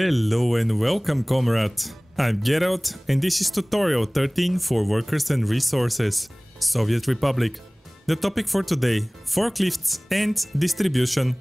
Hello and welcome comrade! I'm Geralt and this is tutorial 13 for workers and resources, Soviet Republic. The topic for today, forklifts and distribution.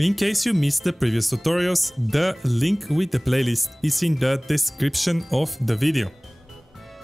In case you missed the previous tutorials, the link with the playlist is in the description of the video.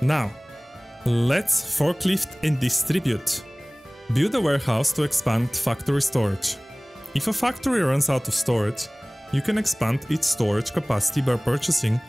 Now, let's forklift and distribute. Build a warehouse to expand factory storage. If a factory runs out of storage, you can expand its storage capacity by purchasing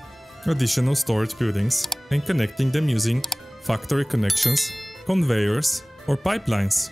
additional storage buildings and connecting them using factory connections, conveyors or pipelines.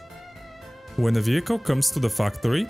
When a vehicle comes to the factory,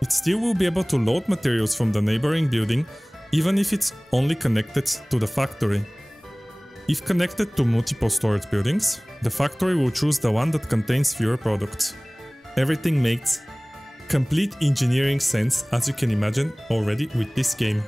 it still will be able to load materials from the neighboring building even if it's only connected to the factory. If connected to multiple storage buildings, the factory will choose the one that contains fewer products. Everything makes complete engineering sense as you can imagine already with this game.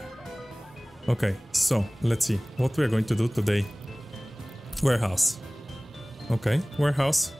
Okay, so let's see what we are going to do today. Warehouse. Okay, warehouse.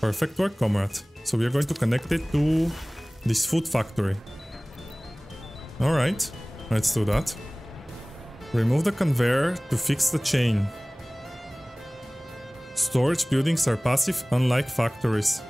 Perfect work, comrade. So we are going to connect it to this food factory. Alright, let's do that. Remove the conveyor to fix the chain. Storage buildings are passive unlike factories.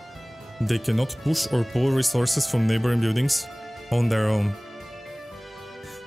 They cannot push or pull resources from neighboring buildings on their own.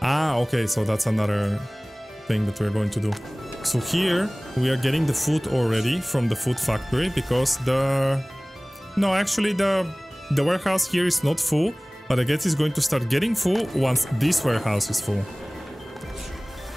Ah, okay, so that's another thing that we're going to do. So here we are getting the food already from the food factory because the... No, actually the, the warehouse here is not full, but I guess it's going to start getting full once this warehouse is full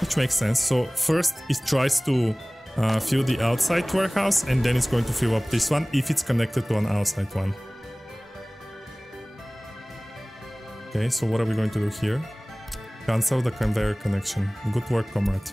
which makes sense. So first it tries to uh, fill the outside warehouse and then it's going to fill up this one if it's connected to an outside one. Okay, so what are we going to do here? Cancel the conveyor connection. Good work, comrade.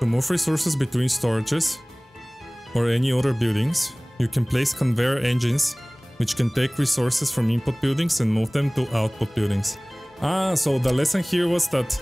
To move resources between storages or any other buildings, you can place conveyor engines which can take resources from input buildings and move them to output buildings. Ah, so the lesson here was that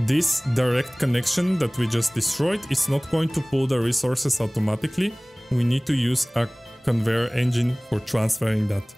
this direct connection that we just destroyed is not going to pull the resources automatically. We need to use a conveyor engine for transferring that.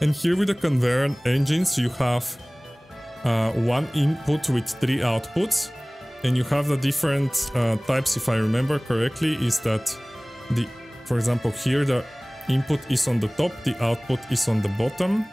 And here with the conveyor engines you have uh, one input with three outputs and you have the different uh, types if I remember correctly is that the for example here the input is on the top, the output is on the bottom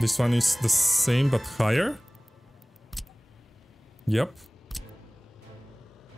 this one is the same but higher. Yep.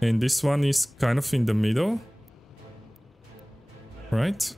And this one is kind of in the middle. Right?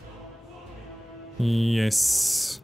Yes.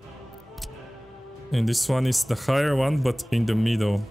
And this one is the higher one but in the middle.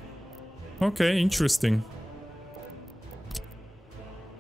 Okay, interesting.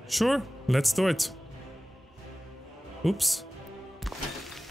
Sure, let's do it. Oops.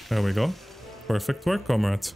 There we go. Perfect work, comrade.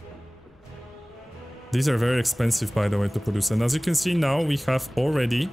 These are very expensive, by the way, to produce. And as you can see now, we have already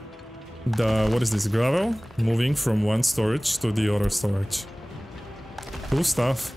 the, what is this, gravel? Moving from one storage to the other storage. Cool stuff.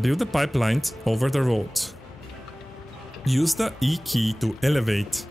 Build a pipeline over the road. Use the E key to elevate.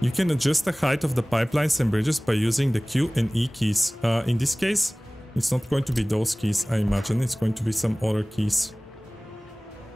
You can adjust the height of the pipelines and bridges by using the Q and E keys. Uh, in this case, it's not going to be those keys, I imagine. It's going to be some other keys.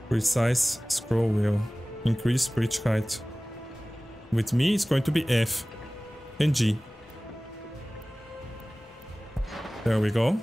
Precise scroll wheel. Increase bridge height. With me, it's going to be F and G. There we go.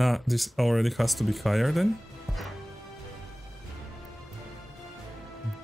Ah, this already has to be higher then.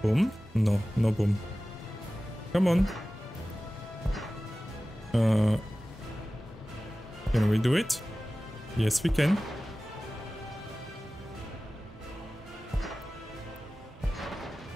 Boom? No, no boom. Come on. Uh, can we do it? Yes, we can.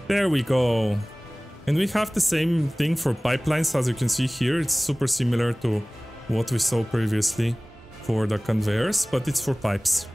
There we go. And we have the same thing for pipelines as you can see here. It's super similar to what we saw previously for the conveyors, but it's for pipes.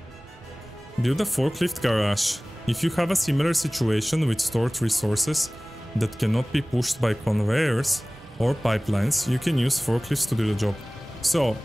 Build a forklift garage. If you have a similar situation with stored resources that cannot be pushed by conveyors or pipelines, you can use forklifts to do the job. So,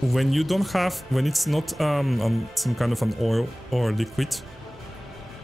when you don't have, when it's not um, um, some kind of an oil or liquid,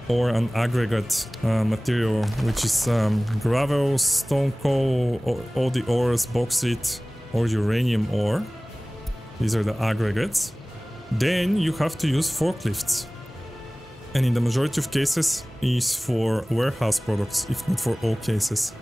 or an aggregate uh, material, which is um, gravel, stone coal, all the ores, bauxite, or uranium ore. These are the aggregates. then you have to use forklifts. And in the majority of cases is for warehouse products, if not for all cases.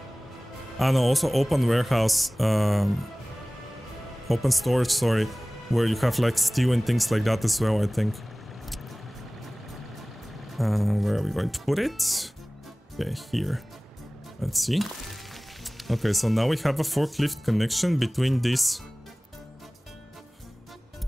And also open warehouse, um, open storage, sorry, where you have like steel and things like that as well, I think. Uh, where are we going to put it? Okay, here. Let's see. Okay, so now we have a forklift connection between this...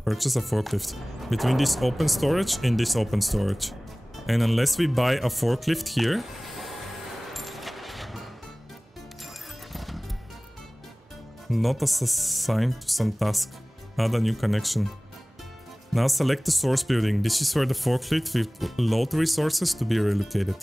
Purchase a forklift. Between this open storage and this open storage. And unless we buy a forklift here... Not assigned to some task. Add a new connection. Now select the source building. This is where the forklift will load resources to be relocated.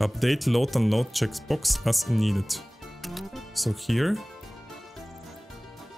Update load and load checkbox as needed. So here...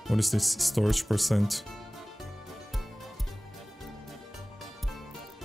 What is this? Storage percent.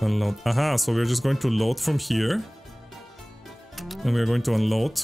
Unload. Aha, so we're just going to load from here. And we're going to unload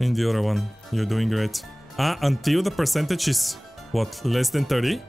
in the other one. You're doing great. Ah, until the percentage is, what, less than 30?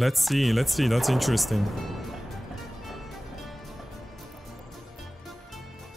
Let's see, let's see, that's interesting.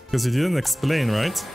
Because he didn't explain, right?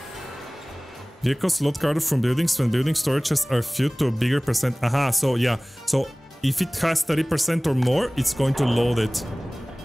Vehicles load cargo from buildings when building storages are filled to a bigger percent. Aha, so yeah. So if it has 30% or more, it's going to load it.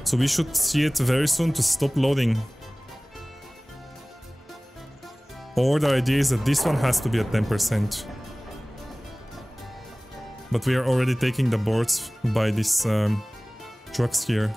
So we should see it very soon to stop loading. Or the idea is that this one has to be at 10%. But we are already taking the boards by these um, trucks here.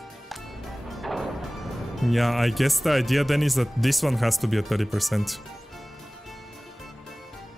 Yeah, I guess the idea then is that this one has to be at 30%.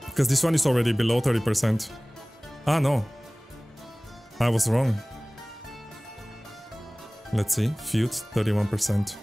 Because this one is already below 30%. Ah, no. I was wrong. Let's see. Field, 31%.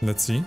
Let's see.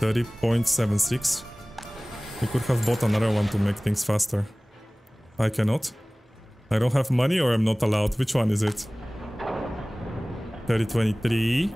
30.76. We could have bought another one to make things faster. I cannot. I don't have money or I'm not allowed. Which one is it? 3023.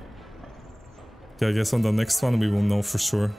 Okay, I guess on the next one we will know for sure.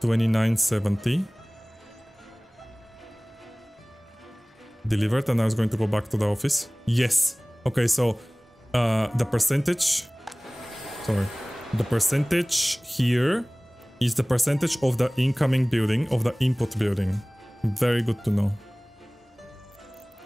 2970. Delivered and I was going to go back to the office. Yes. Okay, so uh, the percentage... Sorry. The percentage here is the percentage of the incoming building, of the input building. Very good to know.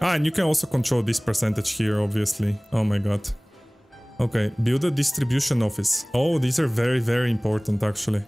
Ah, and you can also control this percentage here, obviously. Oh my god. Okay, build a distribution office. Oh, these are very, very important, actually.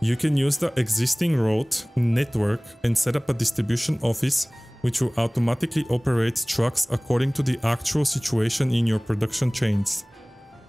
You can use the existing road network and set up a distribution office which will automatically operate trucks according to the actual situation in your production chains.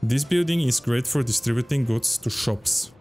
This building is great for distributing goods to shops.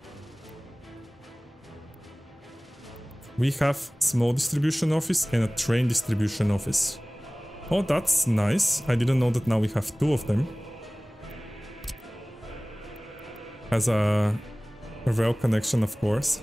We have small distribution office and a train distribution office. Oh, that's nice. I didn't know that now we have two of them. Has a, rail connection, of course.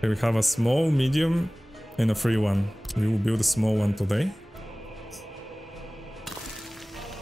Here we have a small, medium, and a free one. We will build a small one today.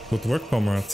Good work, comrade.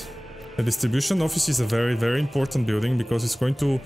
The distribution office is a very, very important building because it's going to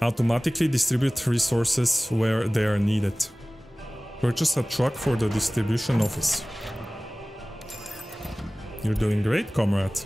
Automatically distribute resources where they are needed. Purchase a truck for the distribution office. You're doing great, comrade.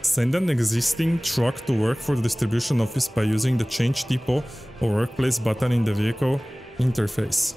Send an existing truck to work for the distribution office by using the change depot or workplace button in the vehicle interface.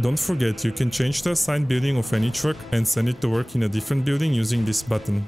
Don't forget, you can change the assigned building of any truck and send it to work in a different building using this button.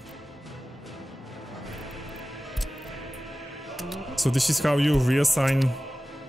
So this is how you reassign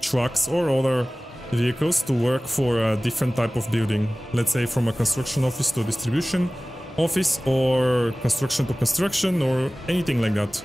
trucks or other vehicles to work for a different type of building. Let's say from a construction office to a distribution office or construction to construction or anything like that.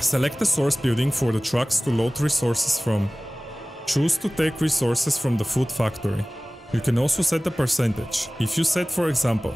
Select the source building for the trucks to load resources from. Choose to take resources from the food factory. You can also set the percentage. If you set for example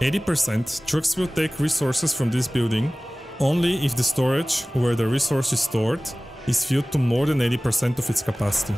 80% trucks will take resources from this building only if the storage where the resource is stored is filled to more than 80% of its capacity.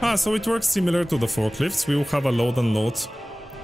Ah, so it works similar to the forklifts. We will have a load and load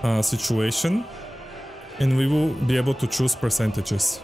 uh, situation and we will be able to choose percentages.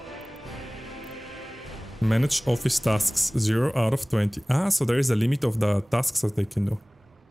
Manage office tasks 0 out of 20. Ah, so there is a limit of the tasks that they can do.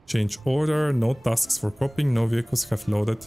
Change order, no tasks for copying, no vehicles have loaded.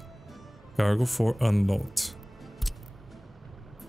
Cargo for unload.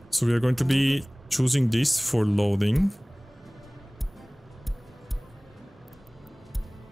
So we are going to be choosing this for loading.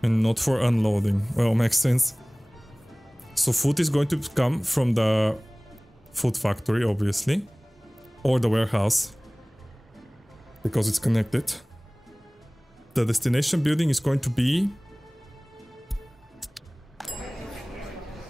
And not for unloading. Well, makes sense. So food is going to come from the food factory, obviously. Or the warehouse. Because it's connected. The destination building is going to be...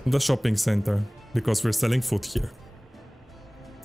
The shopping center. Because we're selling food here.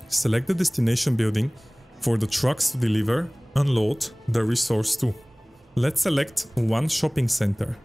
Select the destination building for the trucks to deliver, unload the resource to. Let's select one shopping center.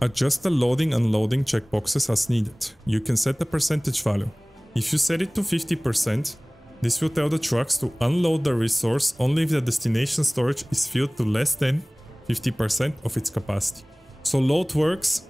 Adjust the loading and unloading checkboxes as needed. You can set the percentage value. If you set it to 50%, this will tell the trucks to unload the resource only if the destination storage is filled to less than 50% of its capacity. So load works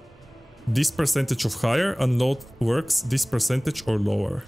this percentage of higher, unload works this percentage or lower.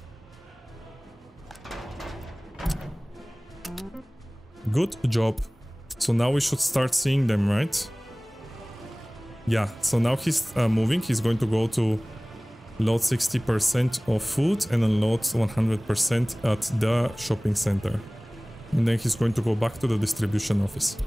Good job. So now we should start seeing them, right? Yeah, so now he's uh, moving. He's going to go to load 60% of food and unload 100% at the shopping center. And then he's going to go back to the distribution office.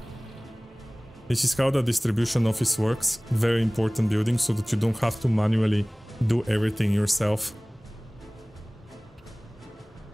This is how the distribution office works. Very important building so that you don't have to manually do everything yourself.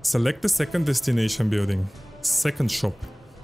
Select the second destination building, second shop.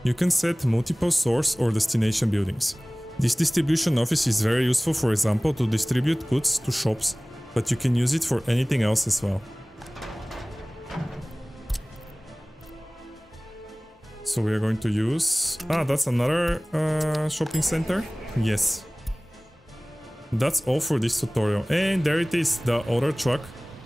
You can set multiple source or destination buildings. This distribution office is very useful, for example, to distribute goods to shops, but you can use it for anything else as well. So we are going to use... Ah, that's another uh, shopping center? Yes. That's all for this tutorial. And there it is, the other truck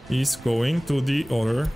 is going to the other...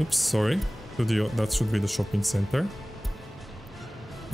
Oops, sorry. To the... That should be the shopping center.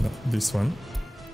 No, this one.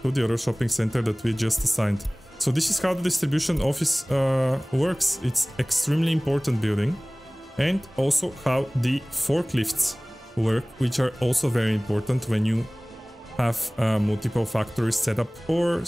To the other shopping center that we just assigned. So this is how the distribution office uh, works. It's extremely important building. And also how the forklifts work, which are also very important when you have uh, multiple factories set up or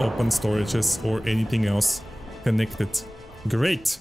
open storages or anything else connected. Great!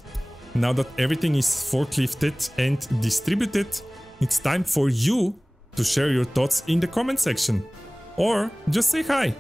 Now that everything is forklifted and distributed, it's time for you to share your thoughts in the comment section. Or just say hi.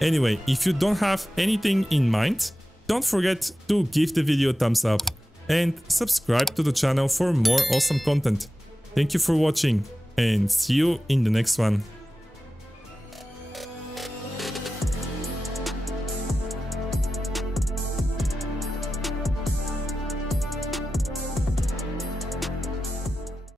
Anyway, if you don't have anything in mind, don't forget to give the video a thumbs up and subscribe to the channel for more awesome content. Thank you for watching and see you in the next one.